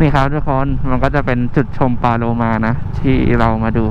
นี่ครับทุกคนมันก็จะเป็นจุดชมปลาโลมานะ ที่เรามาดู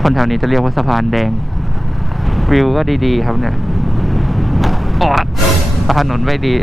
คนแถวนี้จะเรียกว่าสะพานแดง วิวก็ดีๆครับเนี่ยออดถนนไม่ดี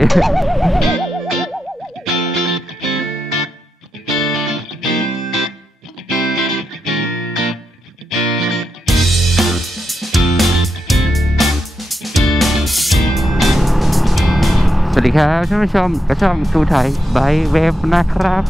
ดีครับท่านผู้ชมกระช่องทูไทยไบเวฟนะครับ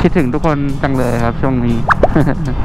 คิดถึงทุกคนจังเลยครับช่วงนี้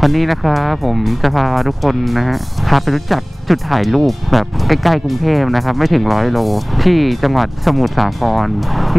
วันนี้นะครับผมจะพาทุกคนนะฮะพาไปรู้จักจุดถ่ายรูปแบบใกล้ๆกรุงเทพนะครับ ไม่ถึงร้อยโลที่จังหวัดสมุทรสาคร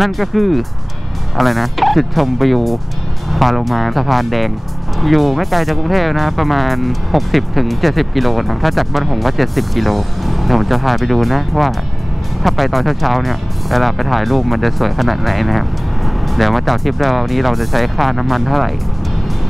นั่นก็คืออะไรนะ จุดชมวิวปาโลมาสะพานแดง อยู่ไม่ไกลจากกรุงเทพนะ ประมาณ 60ถึง70 กิโลนะถ้าจากบ้านผมก็ 70 กิโลเดี๋ยวผมจะพาไปดูนะว่า ถ้าไปตอนเช้าๆเนี่ยเวลาไปถ่ายรูปมันจะสวยขนาดไหนนะครับเดี๋ยวมาจากทริปเรานี้เราจะใช้ค่าน้ำมันเท่าไหร่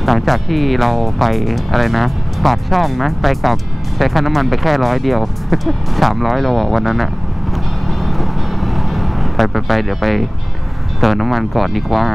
หลังจากที่เราไปอะไรนะปากช่องนะ ไปกับใช้ค่าน้ำมันไปแค่ร้อยเดียวสามร้อยโลวันนั้นอะไปไปไปเดี๋ยวไปเติมน้ำมันก่อนดีกว่า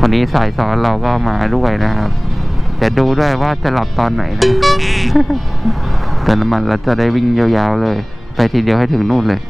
วันนี้สายซ้อนเราก็มาด้วยนะครับจะดูด้วยว่าจะหลับตอนไหนนะเติมน้ำมันแล้วจะได้วิ่งยาวๆเลย ไปทีเดียวให้ถึงนู่นเลย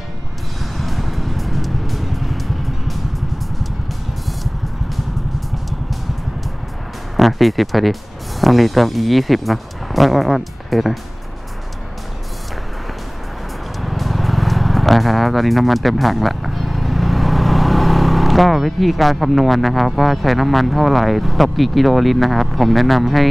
อะสี่สิบพอดีตรงนี้เติม e ยี่สิบนะวันวันวันเทหนะไปครับตอนนี้น้ำมันเต็มถังละก็วิธีการคำนวณนะครับ ว่าใช้น้ำมันเท่าไหร่ตกกี่กิโลลิตรนะครับ ผมแนะนำให้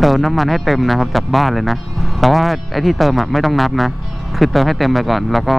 เติมน้ำมันให้เต็มนะครับจากบ้านเลยนะ แต่ว่าไอ้ที่เติมอะไม่ต้องนับนะ คือเติมให้เต็มไปก่อน แล้วก็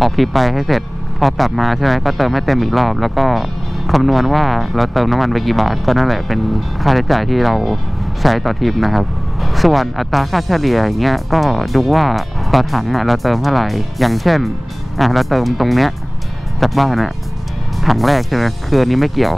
ออกทริปไปให้เสร็จ พอกลับมาใช่ไหมก็เติมให้เต็มอีกรอบ แล้วก็ คำนวณว่าเราเติมน้ำมันไปกี่บาท ก็นั่นแหละเป็นค่าใช้จ่ายที่เราใช้ต่อทริปนะครับ ส่วนอัตราค่าเฉลี่ยอย่างเงี้ยก็ดูว่าต่อถังอะเราเติมเท่าไหร่ อย่างเช่นอะเราเติมตรงเนี้ยจากบ้านอะถังแรกใช่ไหมคืออันนี้ไม่เกี่ยว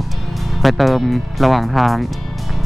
ไปเติมระหว่างทาง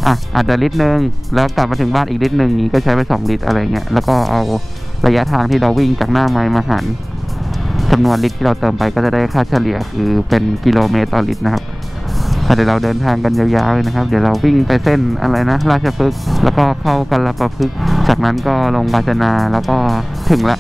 อะอาจจะลิตรหนึ่งแล้วกลับมาถึงบ้านอีกลิตรหนึ่งนี้ก็ใช้ไปสองลิตรอะไรเงี้ยแล้วก็เอาระยะทางที่เราวิ่งจากหน้าไม้มาหันจำนวนลิตรที่เราเติมไปก็จะได้ค่าเฉลี่ยคือเป็นกิโลเมตรต่อลิตรนะครับ เดี๋ยวเราเดินทางกันยาวๆเลยนะครับ เดี๋ยวเราวิ่งไปเส้นอะไรนะ ราชพฤกษ์แล้วก็เข้ากันละประพฤกษ์จากนั้นก็ลงกาญจนาแล้วก็ถึงละ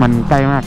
มันใกล้มาก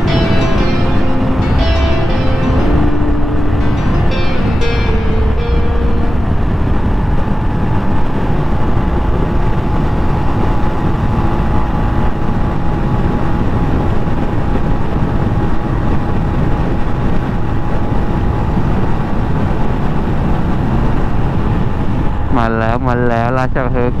มาแล้วมาแล้วราชพฤกษ์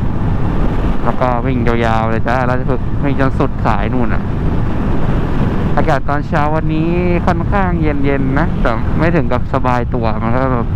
แล้วก็วิ่งยาวๆเลยจ้าราชพฤกษ์วิ่งจนสุดสายนู่นอะ อากาศตอนเช้าวันนี้ค่อนข้างเย็นๆนะแต่ไม่ถึงกับสบายตัวมันก็แบบ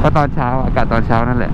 ก็ตอนเช้าอากาศตอนเช้านั่นแหละ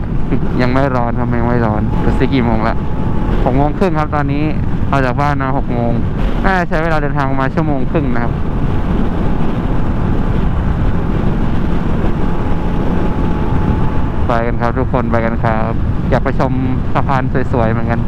ยังไม่ร้อนครับยังไม่ร้อนดูสิกี่โมงละหกโมงครึ่งครับตอนนี้ออกจากบ้านนะหกโมงน่าใช้เวลาเดินทางมาชั่วโมงครึ่งนะครับ ไปกันครับ ทุกคนไปกันครับ อยากไปชมสะพานสวยๆเหมือนกัน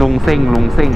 ลุงซิ่งลุงซิ่ง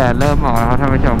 แดดเริ่มออกแล้วครับท่านผู้ชม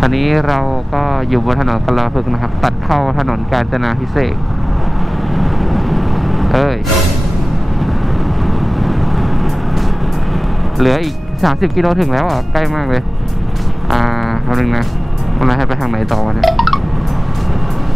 ตอนนี้เราก็อยู่บนถนนกลาพึกษ์นะครับ ตัดเข้าถนนกาญจนาพิเศษก เอ้ย เหลืออีกสามสิบกิโลถึงแล้วอะ ใกล้มากเลย อ่าคำนึงนะเราให้ไปทางไหนต่อวะเนี่ย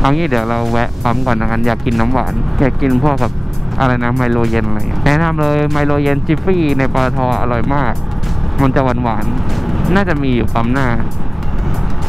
เอางี้เดี๋ยวเราแวะปั๊มก่อนนะกันอยากกินน้ำหวานอยากกินพวกกับอะไรนะไมโลเย็นอะไรแนะนำเลยไมโลเย็นจิฟฟี่ในปตทอร่อยมาก มันจะหวานหวานๆน่าจะมีอยู่ปั๊มหน้า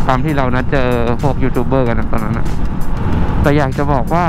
ปั๊มที่เรานัดเจอพวกยูทูบเบอร์กันนะตอนนั้นนะแต่อยากจะบอกว่า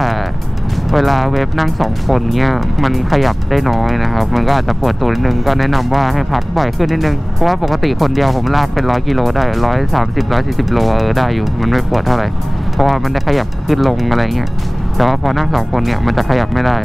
เวลาเว็บนั่งสองคนเนี้ยมันขยับได้น้อยนะครับ มันก็อาจจะปวดตัวนิดนึงก็แนะนำว่าให้พักบ่อยขึ้นนิดนึง เพราะว่าปกติคนเดียวผมลากเป็นร้อยกิโลได้ร้อยสามสิบร้อยสี่สิบโลเออได้อยู่ มันไม่ปวดเท่าไหร่ เพราะว่ามันได้ขยับขึ้นลงอะไรเงี้ย แต่ว่าพอนั่งสองคนเนี่ยมันจะขยับไม่ได้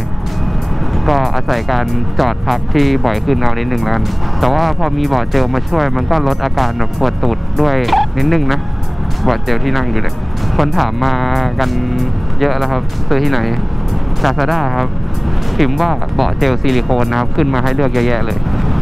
ก็อาศัยการจอดพักที่บ่อยขึ้นเอานิดนึงแล้วกันแต่ว่าพอมีเบาะเจลมาช่วย มันก็ลดอาการแบบปวดตูดด้วยนิดนึงนะเบาะเจลที่นั่งอยู่เนี่ยคนถามมากันเยอะแล้วครับซื้อที่ไหน ลาซาด้าครับพิมพ์ว่าเบาะเจลซิลิโคนนะครับ ขึ้นมาให้เลือกเยอะแยะเลย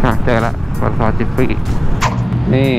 อะเจอละบอลซอจิฟฟี่นี่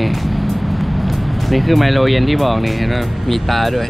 นี่คือไมโลเย็นที่บอกนี่เห็นไหมมีตาด้วย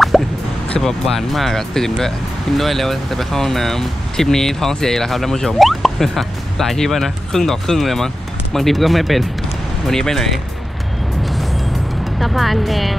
คือแบบหวานมากอะตื่นด้วยกินด้วยแล้วจะไปเข้าห้องน้ำทริปนี้ท้องเสียอีกแล้วครับท่านผู้ชม หลายทริปแล้วนะครึ่งต่อครึ่งเลยมั้งบางทริปก็ไม่เป็น วันนี้ไปไหนสะพานแดง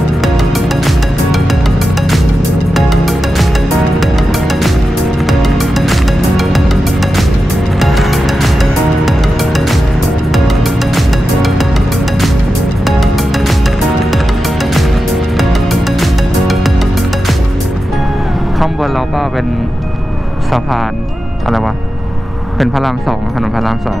นนพระรามสอง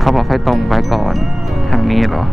เขาบอกให้ตรงไปก่อนทางนี้หรอ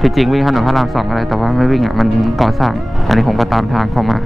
ที่จริงวิ่งถนนพระรามสองอะไร แต่ว่าไม่วิ่งอะมันก่อสร้าง อันนี้ผมก็ตามทางเข้ามา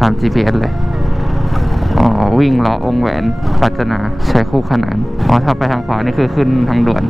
ตาม GPS เลยอ๋อวิ่งเลาะวงแหวนปัจจนาใช้คู่ขนานอ๋อถ้าไปทางขวานี่คือขึ้นทางด่วน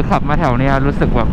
คือขับมาแถวเนี้ยรู้สึกแบบ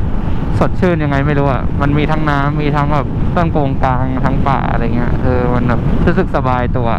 สดชื่นยังไงไม่รู้อะ มันมีทั้งน้ำมีทั้งแบบต้นโกงกลางทั้งป่าอะไรเงี้ยเออมันแบบรู้สึกสบายตัว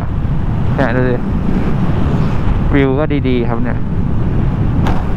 เนี่ยดูดิวิวก็ดีๆครับเนี่ย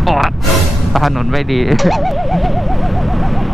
อ๊ยถนนไม่ดี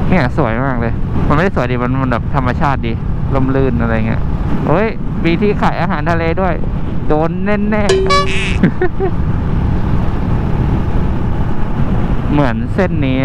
เนี่ยสวยมากเลย มันไม่ได้สวยดีมันมันแบบธรรมชาติดีลมลื่นอะไรเงี้ยเฮ้ยมีที่ขายอาหารทะเลด้วย โดนแน่ๆ เหมือนเส้นนี้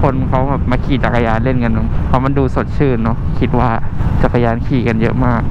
คนเขาแบบมาขี่จักรยานเล่นกันเนอะเพราะมันดูสดชื่นเนาะคิดว่าจักรยานขี่กันเยอะมาก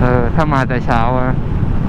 เออ ถ้ามาแต่เช้า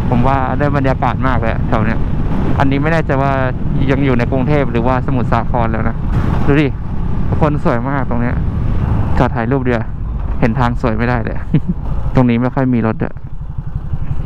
ผมว่าได้บรรยากาศมากเลยแถวเนี้ย อันนี้ไม่แน่ใจว่ายังอยู่ในกรุงเทพหรือว่าสมุทรสาครแล้วนะ ดูดิ คนสวยมากตรงเนี้ยจอดถ่ายรูปเดียว เห็นทางสวยไม่ได้เลย ตรงนี้ไม่ค่อยมีรถอะ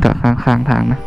จอดข้างๆทางนะ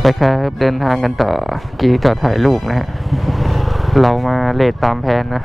ไปครับเดินทางกันต่อ กี้จอดถ่ายรูปนะฮะ เรามาเลทตามแผนนะ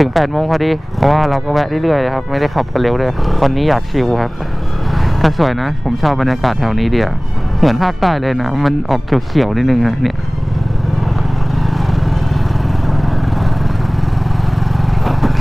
ถึงแปดโมงพอดี เพราะว่าเราก็แวะเรื่อยๆเลยครับ ไม่ได้ขับกันเร็วเลยวันนี้อยากชิลครับ ถ้าสวยนะ ผมชอบบรรยากาศแถวนี้เดียวเหมือนภาคใต้เลยนะ มันออกเขียวๆนิดนึงนะเนี่ย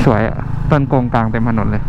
สวยอะต้นโกงกลางเต็มถนนเลย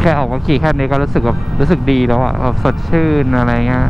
แค่ออกมาขี่แค่นี้ก็รู้สึกแบบรู้สึกดีแล้วอะแบบสดชื่นอะไรเงี้ย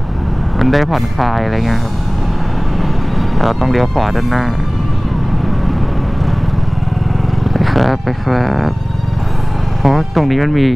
มันได้ผ่อนคลายอะไรเงี้ยครับเราต้องเลี้ยวขวาด้านหน้า ไป ครับไปครับเพราะตรงนี้มันมี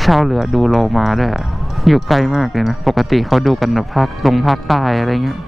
เช่าเรือดูโลมาด้วยอะอยู่ใกล้มากเลยนะ ปกติเขาดูกันแบบภาคตรงภาคใต้อะไรเงี้ย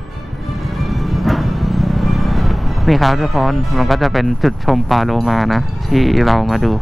นี่ครับทุกคนมันก็จะเป็นจุดชมปลาโลมานะ ที่เรามาดู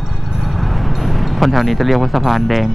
คนแถวนี้จะเรียกว่าสะพานแดง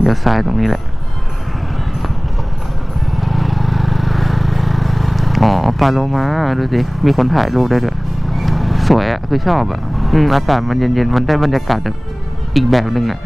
เดี๋ยวซ้ายตรงนี้แหละ อ๋อปลาโลมา ดูสิ มีคนถ่ายรูปได้ด้วย สวยอะ คือชอบอะ อืมอากาศมันเย็นๆ มันได้บรรยากาศแบบอีกแบบหนึ่งอะ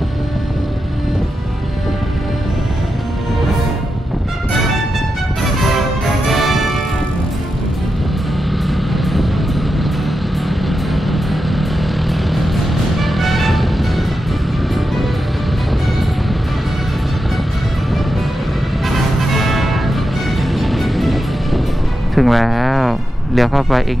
เลือยวข้าไฟเอง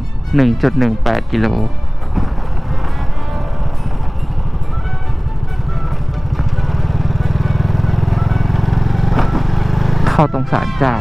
1.18 กิโล เข้าตรงสารเจ้า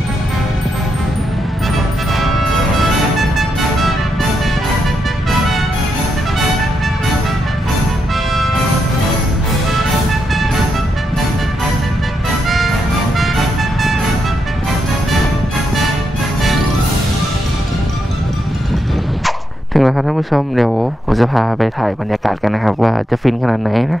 ถึงแล้วครับท่านผู้ชมเดี๋ยวผมจะพาไปถ่ายบรรยากาศกันนะครับ ว่าจะฟินขนาดไหนนะ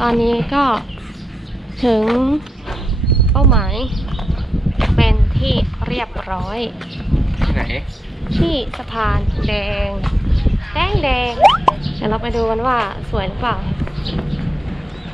ตอนนี้ก็ถึงเป้าหมาย เป็นที่เรียบร้อย ที่ไหน ที่สะพานแดง แดงแดงเดี๋ยวเราไปดูกันว่าสวยหรือเปล่า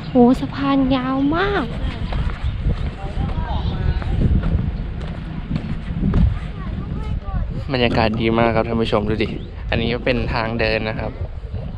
โหสะพานยาวมาก บรรยากาศดีมากครับท่านผู้ชมดูดิ อันนี้ก็เป็นทางเดินนะครับ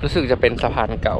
รู้สึกจะเป็นสะพานเก่า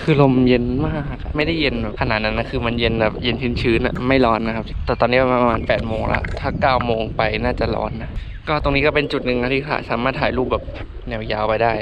คือลมเย็นมาก ไม่ได้เย็นแบบขนาดนั้นนะ คือมันเย็นแบบเย็นชื้นๆอะไม่ร้อนนะครับ แต่ตอนนี้ประมาณ8ปดโมงและถ้า9ก้าโมงไปน่าจะร้อนนะ ก็ตรงนี้ก็เป็นจุดหนึ่งนะที่สามารถถ่ายรูปแบบแนวยาวไปได้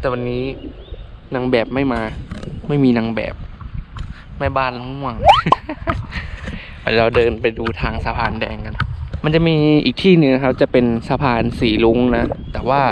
แต่วันนี้นางแบบไม่มา ไม่มีนางแบบ แม่บ้านง่วงเดี๋ยวเราเดินไปดูทางสะพานแดงกัน มันจะมีอีกที่หนึ่งนะครับ จะเป็นสะพานสีลุงนะ แต่ว่า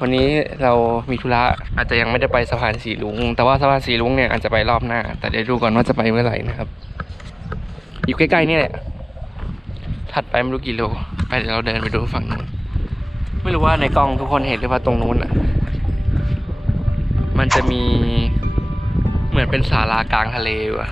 วันนี้เรามีธุระอาจจะยังไม่ได้ไปสะพานสีลุง แต่ว่าสะพานสีลุงเนี่ยอาจจะไปรอบหน้า แต่เดี๋ยวดูก่อนว่าจะไปเมื่อไหร่นะครับ อยู่ใกล้ๆนี่แหละ ถัดไปไม่รู้กี่โล ไปเดี๋ยวเราเดินไปดูฝั่งนู้น ไม่รู้ว่าในกล้องทุกคนเห็นหรือว่าตรงนู้นอะ มันจะมีเหมือนเป็นศาลากลางทะเลว่ะ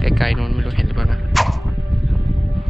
ใกล้ๆนู้นไม่รู้เห็นหรือเปล่านะ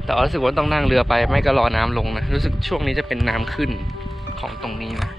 แต่ว่ารู้สึกว่าต้องนั่งเรือไปไม่ก็รอน้ำลงนะ รู้สึกช่วงนี้จะเป็นน้ำขึ้นของตรงนี้นะ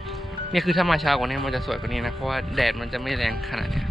นี่คือถ้ามาช้ากว่านี้มันจะสวยกว่านี้นะ เพราะว่าแดดมันจะไม่แรงขนาดเนี้ย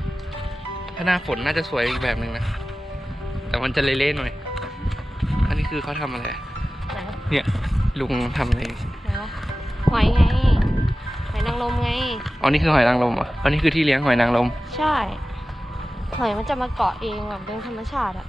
ถ้าหน้าฝนน่าจะสวยอีกแบบหนึ่งนะ แต่มันจะเละๆหน่อย อันนี้คือเขาทำอะไรไหนเนี่ยลุงทำอะไรไหนวะหอยไง หอยนางรมไง อ๋อ นี่คือหอยนางรมเหรอะอันนี้คือที่เลี้ยงหอยนางรม ใช่ หอยมันจะมาเกาะเองแบบเรื่องธรรมชาติอะ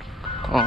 อ๋อ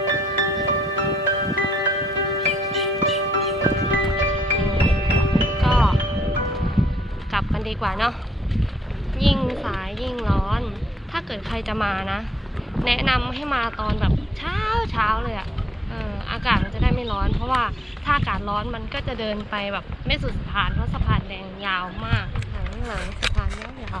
ให้มาตอนแบบเช้าเช้าเลยอะเอออากาศมันจะได้ไม่ร้อน เพราะว่าถ้าอากาศร้อนมันก็จะเดินไปแบบไม่สุดสะพานเพราะสะพานแดงยาวมากหลังหลังสะพานยาวยาว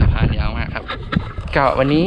สะพานยาวมากครับก็วันนี้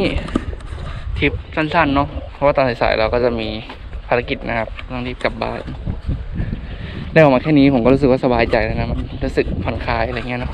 ทริปสั้นๆเนาะเพราะว่าตอนสายๆเราก็จะมีภารกิจนะครับต้องรีบกลับบ้านได้ออกมาแค่นี้ผมก็รู้สึกว่าสบายใจแล้วนะมันรู้สึกผ่อนคลายอะไรเงี้ยเนาะ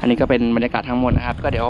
อันนี้ก็เป็นบรรยากาศทั้งหมดนะครับ ก็เดี๋ยว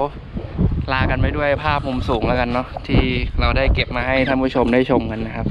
ลากันไปด้วยภาพมุมสูงแล้วกันเนาะที่เราได้เก็บมาให้ท่านผู้ชมได้ชมกันนะครับ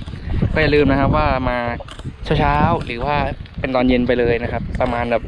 ก็อย่าลืมนะครับว่ามาเช้าๆหรือว่าเป็นตอนเย็นไปเลยนะครับ ประมาณแบบ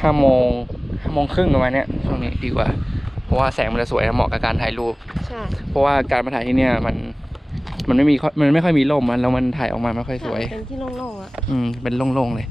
ห้าโมงห้าโมงครึ่งประมาณเนี้ยช่วงนี้ดีกว่า เพราะว่าแสงมันจะสวยนะเหมาะกับการถ่ายรูปใช่เพราะว่าการมาถ่ายที่เนี่ยมันมันไม่มีข้อมันไม่ค่อยมีร่มมันแล้วมันถ่ายออกมาไม่ค่อยสวย เป็นที่โล่งๆอะอืมเป็นโล่งๆเลย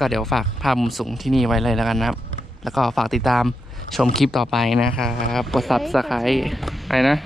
ก็เดี๋ยวฝากภาพมุมสูงที่นี่ไว้เลยแล้วกันนะครับ แล้วก็ฝากติดตาม ชมคลิปต่อไปนะครับกด subscribe อะไรนะ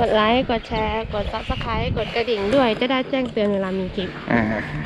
กดไลค์ กดแชร์ กด subscribe กดกระดิ่งด้วยจะได้แจ้งเตือนเวลามีคลิป อ่า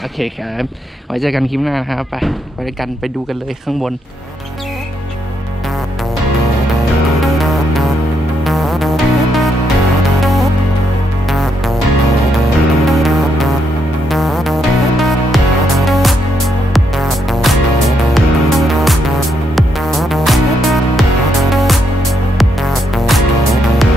โอเคครับ ไว้เจอกันคลิปหน้านะครับ ไป ไปด้วยกันไปดูกันเลยข้างบน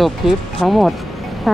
รุปคลิปทั้งหมด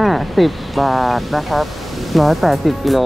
50 บาทนะครับ 180 กิโล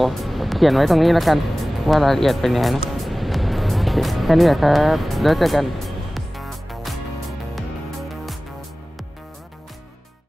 เขียนไว้ตรงนี้แล้วกันว่ารายละเอียดเป็นยังไงนะแค่นี้แหละครับ แล้วเจอกัน